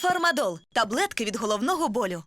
Фармадол таблетки від головного болю.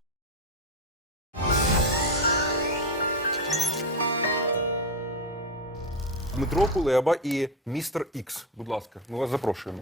Дмитро Кулеба і містер Ікс. Будь ласка, ми вас запрошуємо.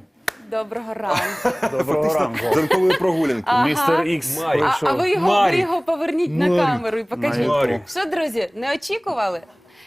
Доброго ранку. Доброго ранку. Ранкової прогулянки. Ага. Містер Ікс Марік. А, прийшов. а ви його, Марік. його поверніть на камеру і покажіть. Марік. Що, друзі, не очікували?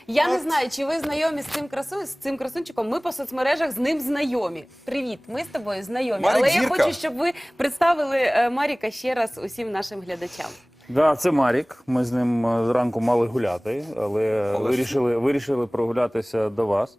Я не знаю, чи ви знайомі з цим красу, з цим красунчиком. Ми по соцмережах з ним знайомі. Привіт, ми з тобою знайомі. Марік Але я зірка. хочу, щоб ви представили е, Маріка ще раз усім нашим глядачам. Да, це Марік. Ми з ним е, зранку мали гуляти, але, Але вирішили, вирішили прогулятися до вас.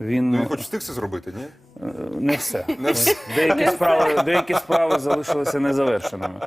Він Ну він хоч встиг це зробити, ні? Е, не все. Не все. Деякі справи, деякі справи залишилися незавершеними.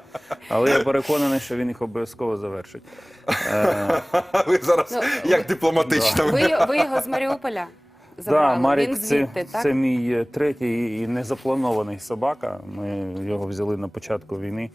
Але я переконаний, що він їх обов'язково завершить. Е, Ви зараз Ну, як дипломатично. Ви, ви його з Маріуполя Да, забрали. Він Марік це, звідти, так? це мій е, третій і незапланований собака. Ми його взяли на початку війни.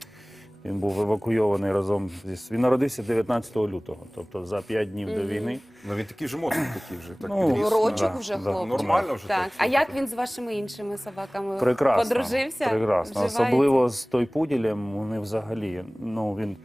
Він був евакуйований разом зі він народився 19 лютого, тобто за 5 днів до війни. Ну він такий же моцний, такий вже. Так Ну, підріс. Урочок Да, вже да. хлопчик. Нормально вже Так. так, А як він з вашими іншими собаками? Прекрасно. Подружився? Прекрасно. Вживається? Особливо з той пуділем, вони взагалі, ну він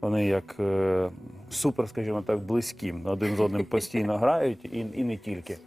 вони як е, супер, скажімо так, близькі. Один з одним постійно грають і, і не тільки.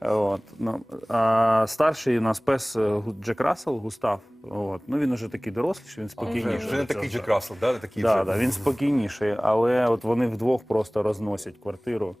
От, ну, а старший у нас пес е, Джек Рассел, Густав. От, ну він уже такий доросліший, він спокійніший. Вже не до такий. Джек Рассел, да? не такий Да, вже. да, він спокійніший, але от вони вдвох просто розносять квартиру.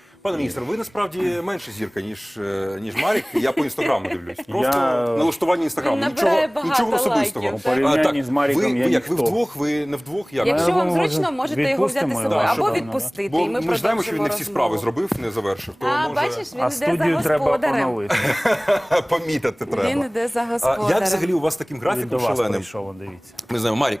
Пане міністр, ви насправді менше зірка, ніж, е, ніж Марік. Я по інстаграму дивлюсь. Просто Я- налаштування інстаграму. Він Нічого, багато нічого особистого. лайків, У порівнянні А, з Маріком ви, я ви як? Ви ніхто. вдвох, ви не вдвох? Як? Якщо вам зручно, можете його взяти з відпустимо, собою да, або щоб- відпустити. Бо і ми, ми ж знаємо, що він не всі справи зробив, не завершив. То А, може бачиш, він А іде за треба господарем. поновити. помітити треба. Він іде за А господарем. як взагалі у вас таким Він до графіком вас шаленим? прийшов, он, дивіться. Ми знаємо, Марік,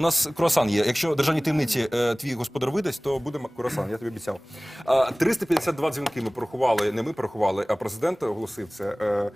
у нас круасан є. Якщо державні таємниці е, твій господар видасть, то буде круасан, я тобі обіцяв. А, 352 дзвінки ми порахували, не ми порахували, а президент оголосив це. Е,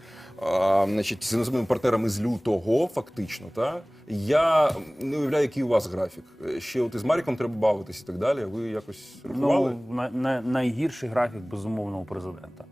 значить, з іноземними партнерами з лютого, фактично. Та? Я не уявляю, який у вас графік. Е, Ще от із Маріком треба бавитись і так далі. Ви якось рахували? Ну, на, на, найгірший графік, безумовно, у президента.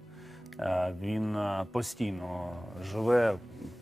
Він постійно живе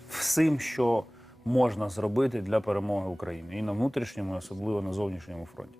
всім, що можна зробити для перемоги України і на внутрішньому, і особливо на зовнішньому фронті.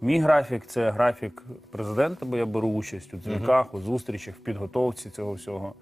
Мій графік це графік президента, бо я беру участь у дзвінках, у зустрічах, в підготовці цього всього.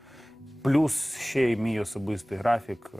Плюс ще й мій особистий графік,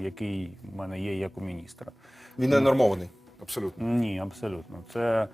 який в мене є як у міністра. Він не нормований. Абсолютно. Ні, абсолютно. Це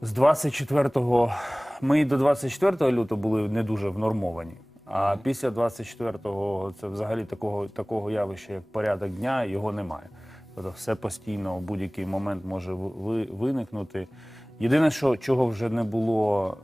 з 24-го. Ми до 24 лютого були не дуже внормовані. А після 24-го це взагалі такого, такого явища, як порядок дня, його немає. Тобто все постійно у будь-який момент може ви- виникнути. Єдине, що чого вже не було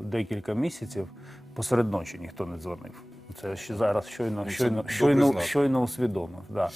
е, декілька місяців, посеред ночі ніхто не дзвонив. Це ще зараз щойно, це щойно, щойно, щойно усвідомив. Да.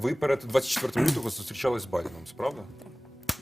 Ви перед 24 лютого зустрічались з Байденом, це правда?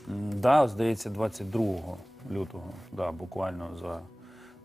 М, Да, здається, 22 лютого, да, буквально за,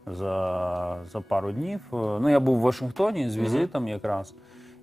за, за пару днів. Е, Ну, я був в Вашингтоні з візитом якраз.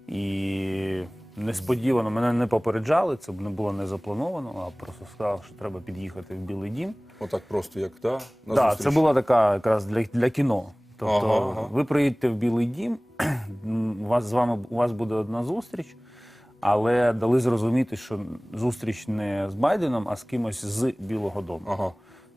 І несподівано мене не попереджали, це не було не заплановано, а просто сказали, що треба під'їхати в Білий Дім. Отак просто, як та, на Так, зустріч. це була така якраз для, для кіно. Тобто Ага, ага. ви приїдете в Білий Дім, у вас з вами у вас буде одна зустріч, але дали зрозуміти, що зустріч не з Байденом, а з кимось з Білого Дому. Ага.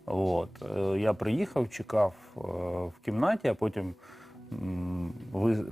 От е, я приїхав, чекав е, в кімнаті, а потім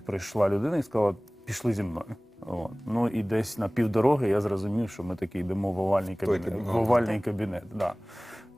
прийшла людина і сказала, пішли зі мною. От. Ну і десь на півдороги я зрозумів, що ми таки йдемо в овальний кабінет. кабінет. В овальний кабінет. Да.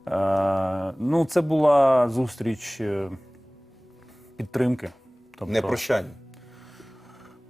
Е, ну, це була зустріч е, підтримки. Тобто, Не прощання.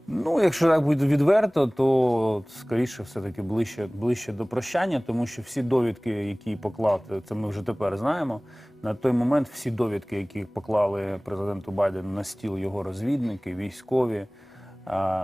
Ну, якщо так буде відверто, то скоріше все-таки ближче, ближче до прощання, тому що всі довідки, які поклав, це ми вже тепер знаємо. На той момент всі довідки, які поклали президенту Байдену на стіл його розвідники, військові,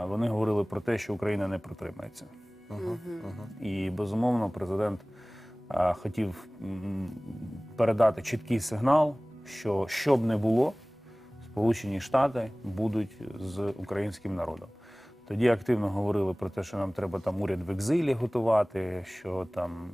вони говорили про те, що Україна не протримається. І безумовно, президент хотів передати чіткий сигнал, що що б не було, Сполучені Штати будуть з українським народом. Тоді активно говорили про те, що нам треба там уряд в екзилі готувати, що там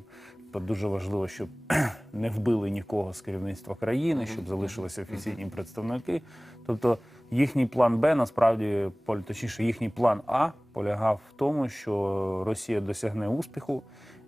дуже важливо, щоб не вбили нікого з керівництва країни, щоб залишилися офіційні представники. Тобто Їхній план Б насправді точніше, їхній план А полягав в тому, що Росія досягне успіху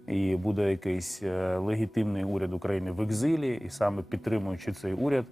і буде якийсь е, легітимний уряд України в екзилі, і саме підтримуючи цей уряд,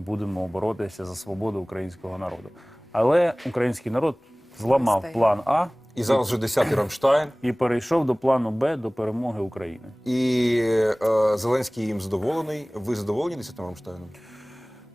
будемо боротися за свободу українського народу. Але український народ зламав план А І зараз вже 10-й Рамштайн. і перейшов до плану Б до перемоги України. І е, Зеленський їм задоволений. Ви задоволені 10-м Рамштайном?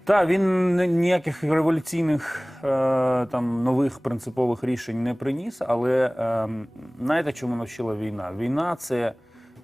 Так, він ні- ніяких революційних е, там нових принципових рішень не приніс, але е, знаєте, чому навчила війна? Війна це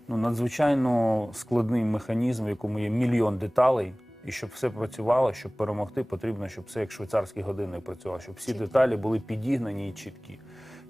ну, надзвичайно складний механізм, в якому є мільйон деталей. І щоб все працювало, щоб перемогти, потрібно, щоб все як швейцарський годинник працювало, щоб всі деталі були підігнані і чіткі.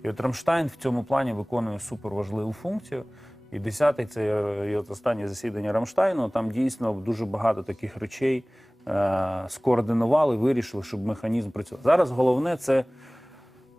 І от Рамштайн в цьому плані виконує суперважливу функцію. І десятий це і от останнє засідання Рамштайну. Там дійсно дуже багато таких речей е, скоординували, вирішили, щоб механізм працював. Зараз головне це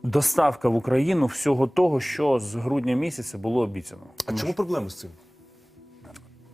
доставка в Україну всього того, що з грудня місяця було обіцяно. А чому проблеми з цим?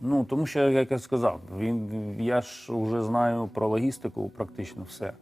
Ну тому що, як я сказав, він я ж вже знаю про логістику практично все.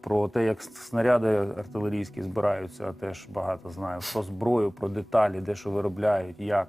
Про те, як снаряди артилерійські збираються, теж багато знаю. Про зброю, про деталі, де що виробляють, як.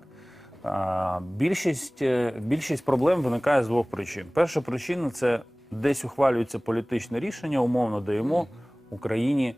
А, більшість, е, більшість проблем виникає з двох причин. Перша причина це десь ухвалюється політичне рішення, умовно даємо Україні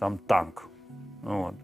там танк. От.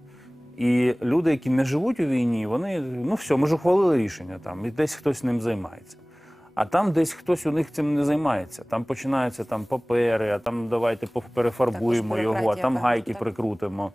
І люди, які не живуть у війні, вони ну все, ми ж ухвалили рішення там, і десь хтось ним займається. А там десь хтось у них цим не займається. Там починаються там папери, а там давайте перефарбуємо Також його, а там гайки так. прикрутимо.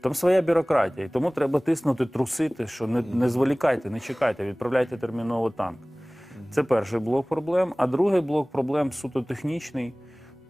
Там своя бюрократія. І тому треба тиснути, трусити, що не, не зволікайте, не чекайте, відправляйте терміново танк. Це перший блок проблем. А другий блок проблем суто технічний.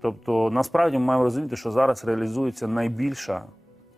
Тобто, насправді ми маємо розуміти, що зараз реалізується найбільша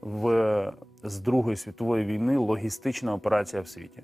в з Другої світової війни логістична операція в світі.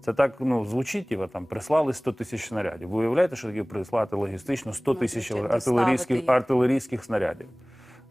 Це так ну, звучить, типу, там прислали 100 тисяч снарядів. Ви уявляєте, що таке прислати логістично 100 Ну, тисяч артилерійських, артилерійських снарядів?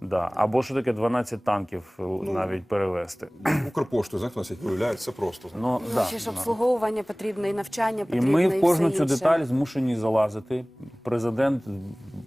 Да. Або що таке 12 танків е, Ну. навіть перевезти. Укрпошту, знаєте, у нас як виявляють, це просто. Ну, Ну, да, ще ж да. обслуговування потрібне, і навчання І ми в кожну цю інше. деталь змушені залазити. Президент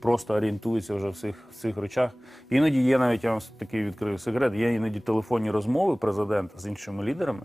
просто орієнтується вже в цих, в цих речах. Іноді є навіть я вам такий відкрию секрет. Є іноді телефонні розмови президента з іншими лідерами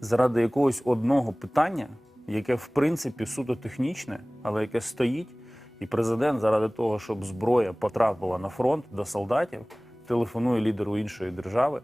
заради якогось одного питання, яке в принципі суто технічне, але яке стоїть. І президент заради того, щоб зброя потрапила на фронт до солдатів, телефонує лідеру іншої держави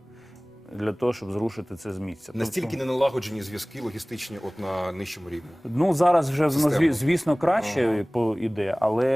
для того, щоб зрушити це з місця. Настільки Тобто- не налагоджені зв'язки логістичні от на нижчому рівні. Ну зараз вже зві- звісно краще по іде, але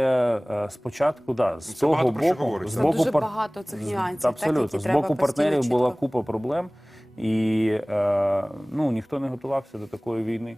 е, спочатку да, з Ну, це того багато про що боку, говорить. з Це боку дуже пар- багато цих нюансів, Абсолютно які з боку партнерів була купа проблем, і е, ну ніхто не готувався до такої війни.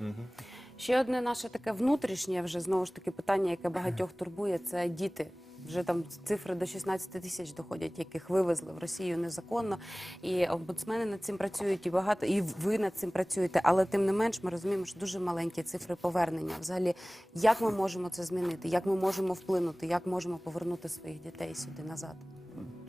Ще одне наше таке внутрішнє, вже знову ж таки питання, яке багатьох турбує, це діти. Вже там цифри до 16 тисяч доходять, яких вивезли в Росію незаконно. І омбудсмени над цим працюють, і багато, і ви над цим працюєте. Але тим не менш, ми розуміємо, що дуже маленькі цифри повернення. Взагалі, як ми можемо це змінити? Як ми можемо вплинути? Як можемо повернути своїх дітей сюди назад?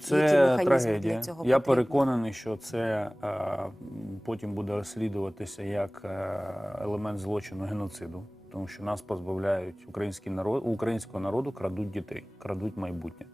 Це трагедія. цього Я потрібні? переконаний, що це е, потім буде розслідуватися як е, елемент злочину геноциду, тому що нас позбавляють український народ, українського народу крадуть дітей, крадуть майбутнє.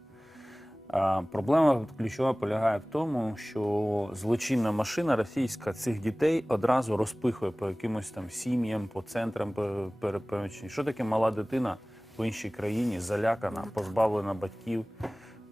А проблема ключова полягає в тому, що злочинна машина російська цих дітей одразу розпихує по якимось там сім'ям, по центрам пе- Що таке мала дитина в іншій країні, залякана, позбавлена батьків?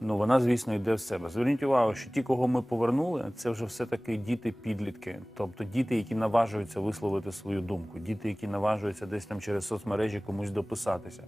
Ну вона, звісно, йде в себе. Зверніть увагу, що ті, кого ми повернули, це вже все таки діти-підлітки, тобто діти, які наважуються висловити свою думку, діти, які наважуються десь там через соцмережі комусь дописатися.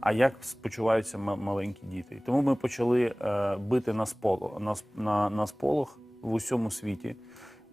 А як спочуваються ма- маленькі діти? І Тому ми почали е, бити на сполох, на, на, на сполох в усьому світі.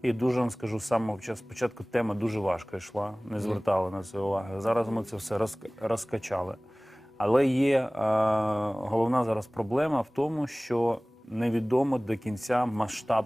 І дуже вам скажу, самого спочатку тема дуже важко йшла, не звертали на це уваги. Зараз ми це все розк- розкачали. Але є е, головна зараз проблема в тому, що невідомо до кінця масштаб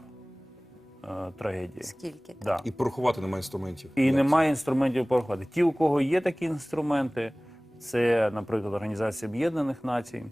е, трагедії. Скільки? Да. І порахувати немає інструментів. І Як немає інструментів порахувати. Ті, у кого є такі інструменти, це, наприклад, Організація Об'єднаних Націй.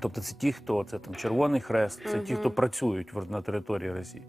Тобто це ті, хто це там Червоний Хрест, це ті, хто працюють в- на території Росії.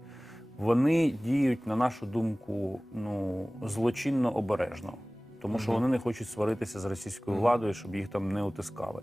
Вони діють, на нашу думку, ну злочинно обережно, тому що вони не хочуть сваритися з російською владою, щоб їх там не утискали.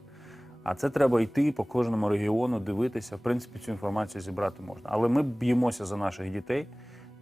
А це треба йти по кожному регіону, дивитися. В принципі, цю інформацію зібрати можна. Але ми б'ємося за наших дітей,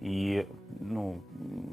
і ну,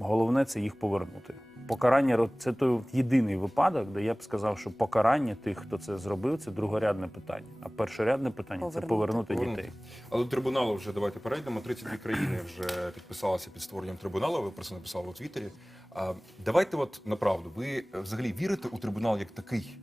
головне це їх повернути. Покарання ро- це той єдиний випадок, де я б сказав, що покарання тих, хто це зробив, це другорядне питання. А першорядне питання це Повернути. повернути Повернути. дітей. Але до трибуналу вже давайте перейдемо. 32 країни вже підписалися під створенням трибуналу. Ви про це написали у Твіттері. А, давайте, от направду, ви е, взагалі вірите у трибунал як такий?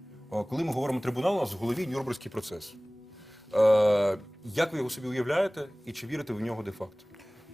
Коли ми говоримо трибунал, у нас в голові Нюрнберзький процес. Е, як ви його собі уявляєте, і чи вірите ви в нього де-факто?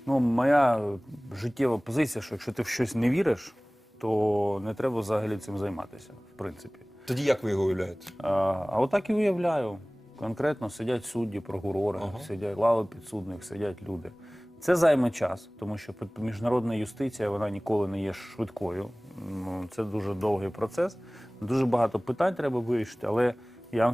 Ну, моя життєва позиція, що якщо ти в щось не віриш, то не треба взагалі цим займатися, в принципі. Тоді як ви його уявляєте? А, а отак і уявляю. Конкретно сидять судді, прокурори, сидять лави підсудних, сидять люди. Це займе час, тому що міжнародна юстиція вона ніколи не є швидкою. Ну, Це дуже довгий процес. Дуже багато питань треба вирішити, але я вам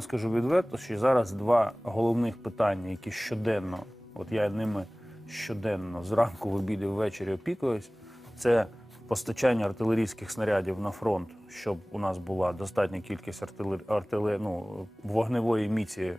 скажу відверто, що зараз два головних питання, які щоденно, от я ними щоденно зранку в обіді ввечері опікуюсь, це постачання артилерійських снарядів на фронт, щоб у нас була достатня кількість артилер... артилер... ну, вогневої міці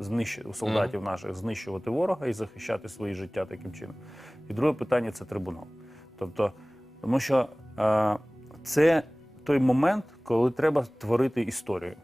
знищ... солдатів наших знищувати ворога і захищати свої життя таким чином. І друге питання це трибунал. Тобто, тому що е, це той момент, коли треба творити історію.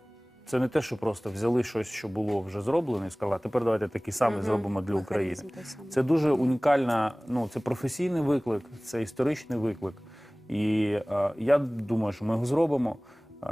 Це не те, що просто взяли щось, що було вже зроблено, і сказали, тепер давайте такий самий зробимо для України. Це дуже унікальна, ну це професійний виклик, це історичний виклик. І е, я думаю, що ми його зробимо, е,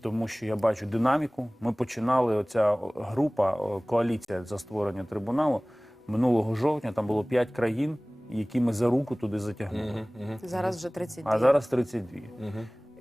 тому що я бачу динаміку. Ми починали оця група, коаліція за створення трибуналу минулого жовтня. Там було п'ять країн, які ми за руку туди затягнули. Зараз вже 32. А зараз 32.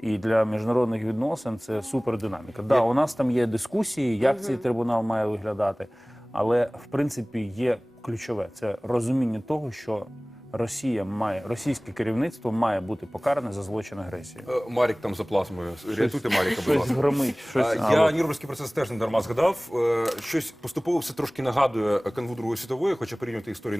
І для міжнародних відносин це супердинаміка. Да, у нас там є дискусії, як цей трибунал має виглядати, але в принципі є ключове це розуміння того, що Росія має російське керівництво має бути покаране за злочин агресії. Е, Марік там за плазмою. Рятуйте Маріка, будь ласка. громить, щось Я Нюрнберзький процес теж не дарма згадав. Е, Щось поступово все трошки нагадує канву Другої світової, хоча порівнювати історію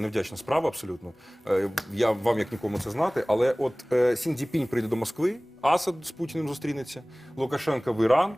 невдячна справа абсолютно. Е, Я вам як нікому це знати. Але от е, Сін Цзіпінь прийде до Москви, Асад з Путіним зустрінеться, Лукашенко в Іран.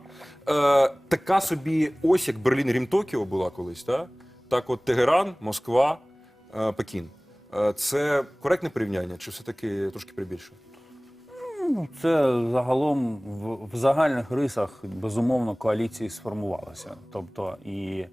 Е, Така собі ось як Берлін Рім Токіо була колись, та? так от Тегеран, Москва, е, Пекін. Е, Це коректне порівняння, чи все-таки трошки прибільше? Ну, Це загалом в, в загальних рисах безумовно коаліції сформувалися. Тобто, і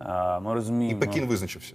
е, ми І розуміємо. Пекін визначився.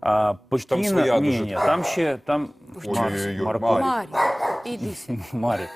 А, Пекін, там своя ні, дуже ні, така. там ще там Ой-ой-ой, Марко, Марік. Марі, дісі. Марік.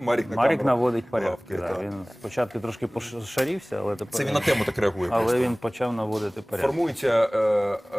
Марік на Марік камеру. наводить порядки. Лавки, Да. Він спочатку трошки пошарівся, але тепер Це він на тему так реагує. але просто. він почав наводити порядки. Формується е,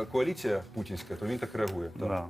е, коаліція путінська, то він так реагує. Так. Да.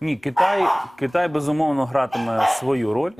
Ні, Китай, Китай безумовно гратиме свою роль.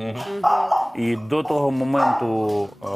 І до того моменту е,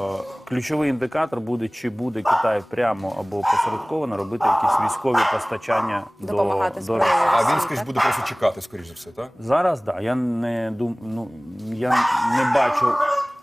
ключовий індикатор буде, чи буде Китай прямо або посередковано робити якісь військові постачання до, Допомагати до зброєю. Росії. А він, скажімо, буде просто чекати, скоріш за все, так? Зараз да. Я не дум, ну я не бачу.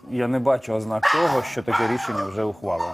Я не бачу ознак того, що таке рішення вже ухвалено.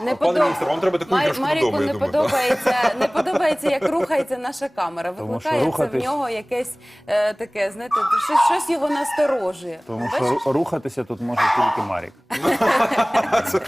Не Пане подоб- міністр, вам треба таку Мар- іграшку Маріку додому, я не думаю, подобається, не подобається, як рухається наша камера. Тому що Викликає це в рухатись- нього якесь е, таке, знаєте, щось, щось його насторожує. Тому Бачиш? що ру- рухатися тут може тільки Марік.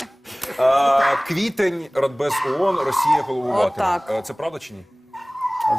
Е, квітень, Радбез ООН, Росія головуватиме. Отак. Е, Це правда чи ні?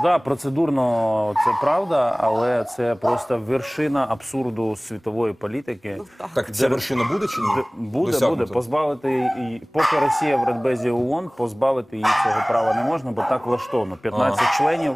Да, процедурно це правда, але це просто вершина абсурду світової політики. Так, ця вершина буде чи ні? Буде, Досягнуто. буде позбавити і поки Росія в Радбезі ООН, позбавити її цього права не можна, бо так влаштовано. 15 членів,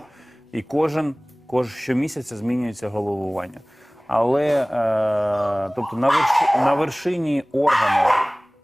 і кожен, кож щомісяця змінюється головування. Але е, тобто на, верши, на вершині органу,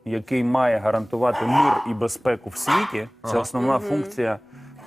який має гарантувати мир і безпеку в світі, це основна функція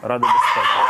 Ради безпеки.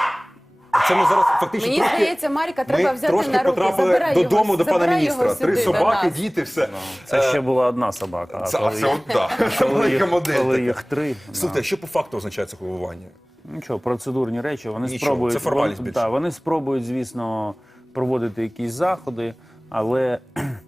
Це ми зараз фактично Мені трохи, здається, Маріка треба ми взяти трошки на руки. потрапили Забирай додому його, до пана забирай міністра. його Три сюди, собаки, діти, все. Це ще була одна собака. А Це, а коли, це от, да. коли, Велика їх, модель. коли така. їх три. Слухайте, Слухайте, що по факту означає це хвилювання? Нічого, процедурні речі. Вони Нічого, спробують це формальність вони, більше. та, вони спробують, звісно, проводити якісь заходи, але е,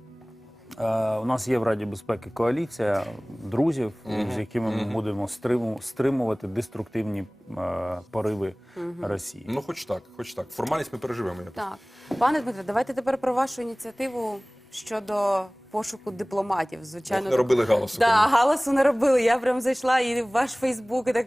у нас є в Раді безпеки коаліція друзів, з якими ми будемо стриму- стримувати деструктивні е, пориви Росії. Ну, хоч так, хоч так. Формальність ми переживемо. якось. Так. Пане Дмитре, давайте тепер про вашу ініціативу щодо пошуку дипломатів. Звичайно, не робили галасу, Да, галасу не робили. Я прям зайшла і в ваш Фейсбук, і так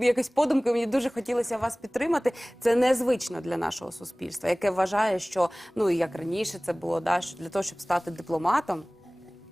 якось подумки. Мені дуже хотілося вас підтримати. Це незвично для нашого суспільства, яке вважає, що ну і як раніше це було, да, що для того, щоб стати дипломатом.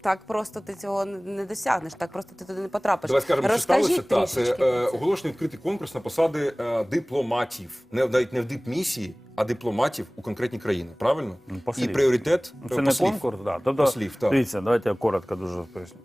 Так просто ти цього не- не досягнеш, так просто ти туди не потрапиш. Давай скажемо, що сталося. Та, це е, оголошений відкритий конкурс на посади е, дипломатів. Не, навіть не в дипмісії, а дипломатів у конкретні країни. Правильно? Ну, І пріоритет Ну, е, Це не конкурс, да. Тобто, Послів, так. дивіться, давайте я коротко дуже поясню.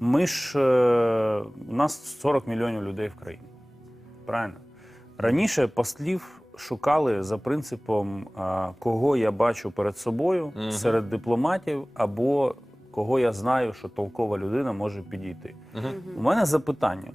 Ми ж е, у нас 40 мільйонів людей в країні. Правильно? Раніше послів шукали за принципом, кого я бачу перед собою серед дипломатів, або кого я знаю, що толкова людина може підійти. У мене запитання: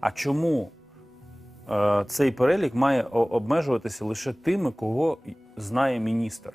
а чому е, цей перелік має обмежуватися лише тими, кого знає міністр?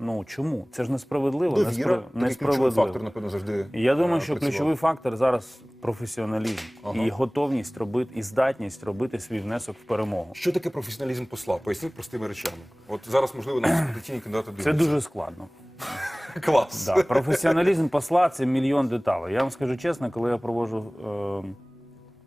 Ну чому? Це ж несправедливо. Довіра, неспра- такий ключовий несправедливо. фактор, напевно, завжди. Я думаю, е, що працював. ключовий фактор зараз професіоналізм Ага. і готовність робити, і здатність робити свій внесок в перемогу. Що таке професіоналізм посла? Поясніть простими речами. От зараз, можливо, нам потенційні кандидати Це дуже складно. клас. Да, професіоналізм посла це мільйон деталей. Я вам скажу чесно, коли я проводжу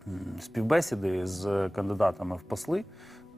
е, співбесіди з кандидатами в посли,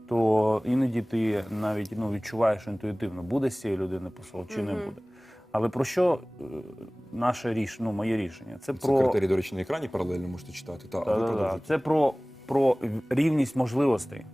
то іноді ти навіть ну, відчуваєш інтуїтивно, буде з цієї людини посол чи не буде. Але про що е, наше рішення, ну, моє рішення? Це Це про критерії, до речі, на екрані паралельно можете читати. Та, та, Та-да-да. Це про, про рівність можливостей.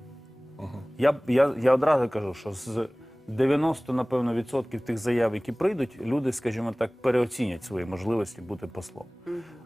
Я, я, я одразу кажу, що з 90, напевно, відсотків тих заяв, які прийдуть, люди, скажімо так, переоцінять свої можливості бути послом.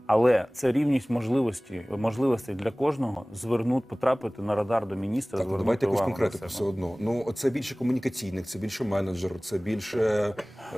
Але це рівність можливості, можливостей для кожного звернути, потрапити на радар до міністра. Так, ну звернути давайте якусь увагу конкретику все одно. Ну, це більше комунікаційних, це більше менеджер, це більше.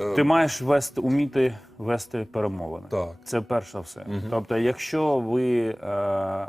е, Ти маєш вести, уміти вести перемовини. Так. Це перше все. Тобто, якщо ви е, е,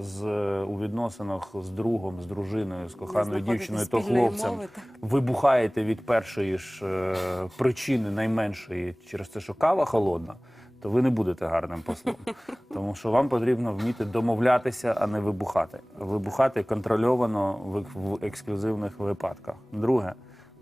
з, у відносинах з другом, з дружиною, з коханою дівчиною, то хлопцем мови, вибухаєте від першої ж е, причини найменшої через те, що кава холодна. То ви не будете гарним послом, тому що вам потрібно вміти домовлятися, а не вибухати. Вибухати контрольовано в, в ексклюзивних випадках. Друге,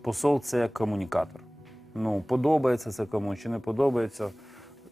посол це комунікатор. Ну, подобається це комусь чи не подобається.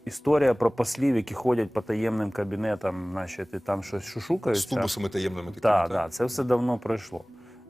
Історія про послів, які ходять по таємним кабінетам, значить, і там щось з тубусами таємними такими. Так, так, це все давно пройшло.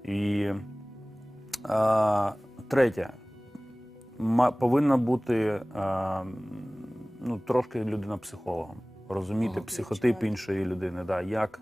І а, третє, ма- повинна бути а, ну, трошки людина психологом, розуміти психотип іншої людини, да, як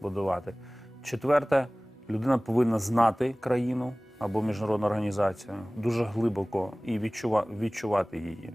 будувати. Четверте, людина повинна знати країну або міжнародну організацію дуже глибоко і відчува, відчувати її.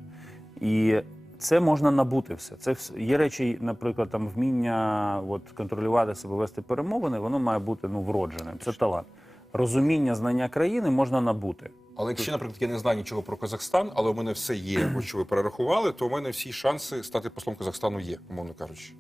І це можна набути все. Це є речі, наприклад, там вміння от, контролювати себе, вести перемовини, воно має бути ну, вродженим. Це талант. Розуміння, знання країни можна набути. Але якщо, наприклад, я не знаю нічого про Казахстан, але у мене все є, от що ви перерахували, то у мене всі шанси стати послом Казахстану є, умовно кажучи.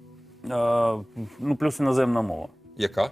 Е, ну, плюс іноземна мова. Яка?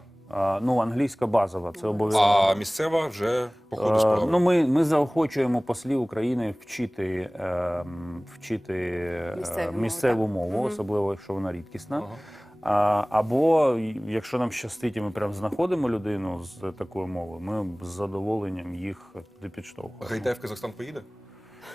Ну, англійська базова, це обов'язково. А місцева вже по ходу Е. Ну, ми, ми заохочуємо послів України вчити, ем, вчити е, Місцеву мову, місцеву так. мову, особливо якщо вона рідкісна. Ага. А, або якщо нам щастить, і ми прям знаходимо людину з такою мовою, ми з задоволенням їх туди підштовхуємо. Гайдай в Казахстан поїде?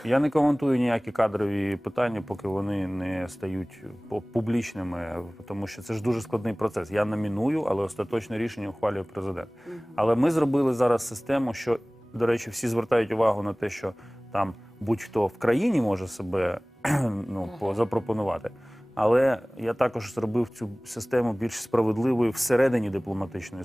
Я не коментую ніякі кадрові питання, поки вони не стають пу- публічними, тому що це ж дуже складний процес. Я номіную, але остаточне рішення ухвалює президент. Але ми зробили зараз систему, що, до речі, всі звертають увагу на те, що там будь-хто в країні може себе ну, запропонувати. Але я також зробив цю систему більш справедливою всередині дипломатичної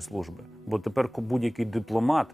служби. Бо тепер будь-який дипломат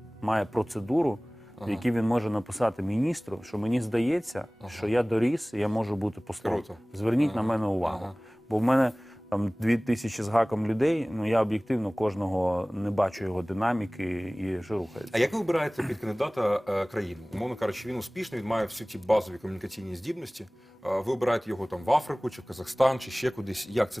має процедуру, в які він може написати міністру, що мені здається, що я доріс, і я можу бути послом. Круто. Зверніть на мене увагу. Ага. Бо в мене там дві тисячі з гаком людей. Ну я об'єктивно кожного не бачу його динаміки і що рухається. А як ви вибираєте під кандидата е, країну? Умовно кажучи, він успішний, він має всі ті базові комунікаційні здібності. Е, ви обираєте його там в Африку, чи в Казахстан, чи ще кудись. Як це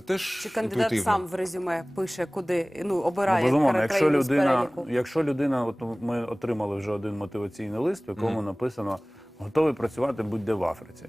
теж Чи кандидат інтуїтивно? сам в резюме пише, куди ну Ну, обирає безумовно, країну якщо з людина, переліку? якщо людина, от ми отримали вже один мотиваційний лист, в якому написано готовий працювати будь-де в Африці.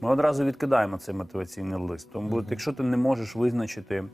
Ми одразу відкидаємо цей мотиваційний лист. Тому, якщо ти не можеш визначити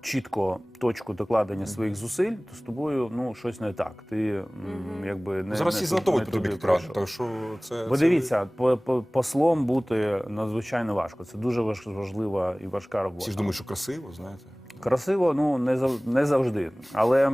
чітко точку докладення своїх зусиль, то з тобою ну щось не так. Ти м, якби не Зараз занотовують не по тобі так що це... Бо це- дивіться, по, по, послом бути надзвичайно важко. Це дуже важ- важлива і важка робота. Всі ж думають, що красиво, знаєте. Красиво, ну не зав... не завжди. Але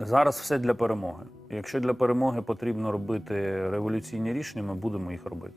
зараз все для перемоги. Якщо для перемоги потрібно робити революційні рішення, ми будемо їх робити.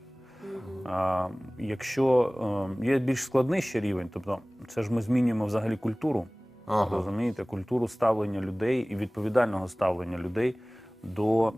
А, якщо е, є більш складний ще рівень, тобто це ж ми змінюємо взагалі культуру, Ага. розумієте, культуру ставлення людей і відповідального ставлення людей до е,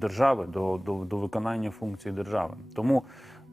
держави, до, до, до виконання функцій держави. Тому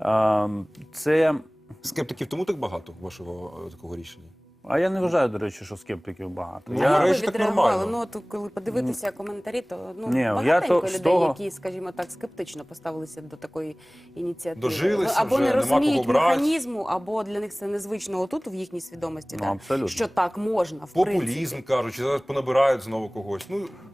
е, це. Скептиків тому так багато вашого такого рішення? А я не вважаю, до речі, що скептиків багато. Ну, я, говорять, ви так відреагували? Ну, от коли подивитися коментарі, то ну Ні, я багатенько то з людей, того- які, скажімо так, скептично поставилися до такої ініціативи. Дожилися або вже, не нема кого розуміють брати. механізму, або для них це незвично отут в їхній свідомості, Ну, да, абсолютно. що так можна, в Популізм, принципі. кажуть, чи зараз понабирають знову когось. Ну,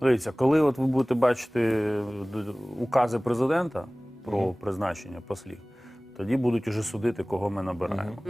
дивіться, коли от ви будете бачити е, д- укази президента про призначення послів, тоді будуть уже судити, кого ми набираємо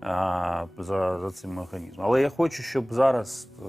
а, за, за цим механізмом. Але я хочу, щоб зараз е,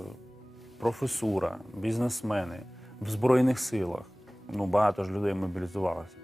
професура, бізнесмени в Збройних силах, ну багато ж людей мобілізувалося.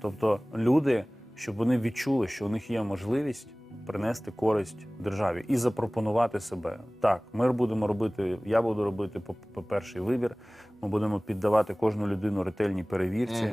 Тобто люди, щоб вони відчули, що у них є можливість принести користь державі і запропонувати себе. Так, ми будемо робити, я буду робити по, по перший вибір. Ми будемо піддавати кожну людину ретельній перевірці,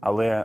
але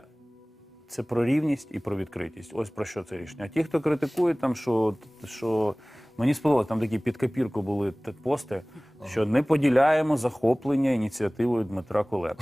це про рівність і про відкритість. Ось про що це рішення. А ті, хто критикує, там що, що мені сподобалось, там такі під копірку були пости, що не поділяємо захоплення ініціативою Дмитра Кулеба.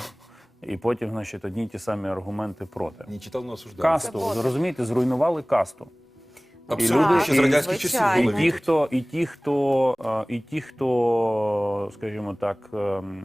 І потім, значить, одні й ті самі аргументи проти. ні читав, не осуждав. Касту, Це розумієте, зруйнували касту. Абсолютно, люди- ще з і- радянських часів звичайно. І ті, хто, і ті, хто, і ті, хто, скажімо так, ем,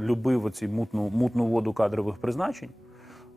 любив оці мутну, мутну воду кадрових призначень,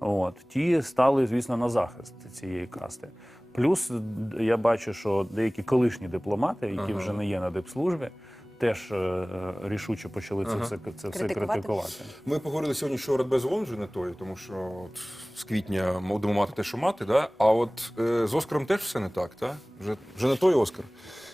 от, ті стали, звісно, на захист цієї касти. Плюс я бачу, що деякі колишні дипломати, які вже не є на дипслужбі, теж е, е, рішуче почали це, все, це все Критикувати? критикувати. Ми поговорили сьогодні, що Радбез ООН вже не той, тому що от з квітня будемо мати те, що мати, да? а от е, з Оскаром теж все не так, та? Вже, вже не той Оскар.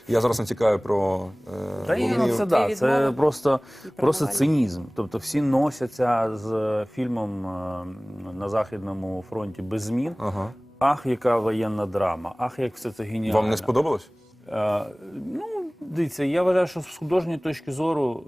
Я зараз натякаю про е, Та ні, ну це да, це просто, і просто цинізм. Тобто всі носяться з фільмом е, на Західному фронті без змін. Ага. Ах, яка воєнна драма, ах, як все це геніально. Вам не сподобалось? Е, ну, дивіться, я вважаю, що з художньої точки зору,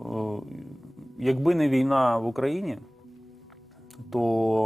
е, якби не війна в Україні, то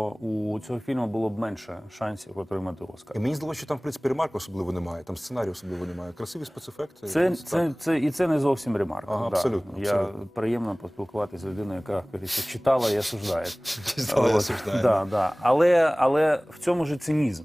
у цього фільму було б менше шансів отримати Оскар. І мені здалося, що там, в принципі, ремарк особливо немає, там сценарію особливо немає. Красиві спецефекти. Це, Ось це, це, і це не зовсім ремарка. Ага, да. абсолютно, Я абсолютно. приємно поспілкуватися з людиною, яка читала і осуждає. Читала і осуждає. Да, да. Але, але в цьому ж цинізм.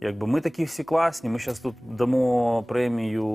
Якби ми такі всі класні, ми зараз тут дамо премію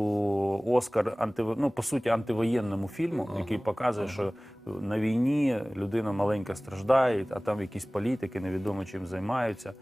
Оскар анти, ну, по суті антивоєнному фільму, який показує, що на війні людина маленька страждає, а там якісь політики невідомо чим займаються.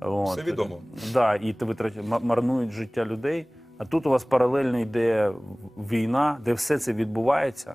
От. Все відомо. Да, і ти витрат- ма- марнують життя людей. А тут у вас паралельно йде війна, де все це відбувається.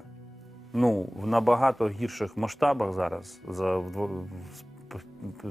Ну, в набагато гірших масштабах зараз за в-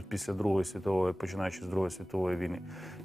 після Другої світової, починаючи з Другої світової війни.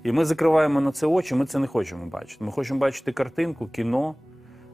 І ми закриваємо на це очі, ми це не хочемо бачити. Ми хочемо бачити картинку, кіно,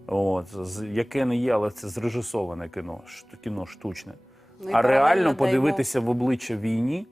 от, з- яке не є, але це зрежисоване кіно, кіно штучне. Ну, і а паралельно реально даємо- подивитися в обличчя війні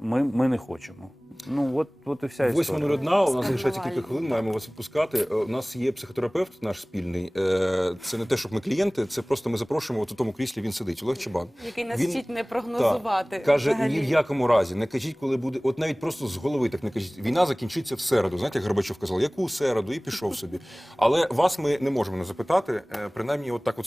ми, ми не хочемо. Ну, от, от і вся історія. 8.01, у нас залишається кілька хвилин, маємо вас відпускати. Е, У нас є психотерапевт наш спільний. Е, Це не те, щоб ми клієнти, це просто ми запрошуємо, от у тому кріслі він сидить. Олег Чебан. Який нас Він- вчить не прогнозувати. Так. Каже, взагалі. ні в якому разі не кажіть, коли буде. От навіть просто з голови так не кажіть. Війна закінчиться в середу. Знаєте, як Горбачов казав, яку середу, і пішов собі. Але вас ми не можемо не запитати. е, Принаймні, от так от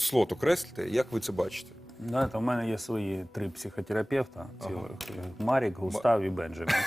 слот окреслите, як ви це бачите? Знаєте, у мене є свої три психотерапевта: цілих. Марік, Густав і Бенджамін.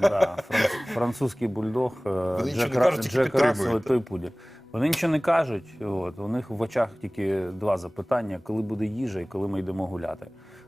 Да, франц- французький бульдог, е, нічого не Джек, кажуть, Ра- тільки Джек Рассел і той пуділь. Вони нічого не кажуть. От, у них в очах тільки два запитання: коли буде їжа і коли ми йдемо гуляти.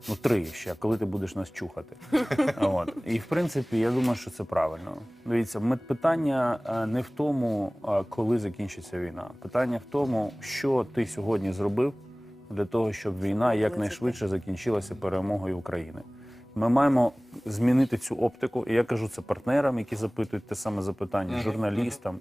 Ну, три ще, коли ти будеш нас чухати. От. І в принципі, я думаю, що це правильно. Дивіться, ми- питання е, не в тому, е, коли закінчиться війна. Питання в тому, що ти сьогодні зробив для того, щоб війна якнайшвидше закінчилася перемогою України. Ми маємо змінити цю оптику. І я кажу це партнерам, які запитують те саме запитання, журналістам.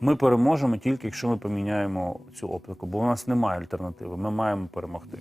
Ми переможемо тільки, якщо ми поміняємо цю оптику, бо у нас немає альтернативи. Ми маємо перемогти.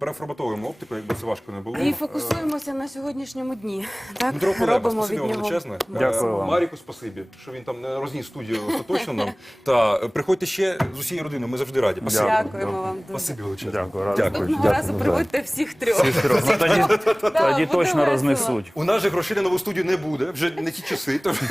Переформатовуємо оптику, якби це важко не було. І фокусуємося на сьогоднішньому дні. Так Дмитро Кулеба, робимо від вам нього. величезне. Дякую Е, вам. Маріку, спасибі, що він там не розніс студію остаточно нам. Та е, приходьте ще з усією родиною, ми завжди раді. Спасибі. Дякуємо вам дуже. Спасибі величезне. Дякую, радий. Дякую. Одного разу приводьте всіх трьох. Ну, тоді тоді буде точно весело. рознесуть. У нас же грошей на нову студію не буде, вже не ті часи. Тож...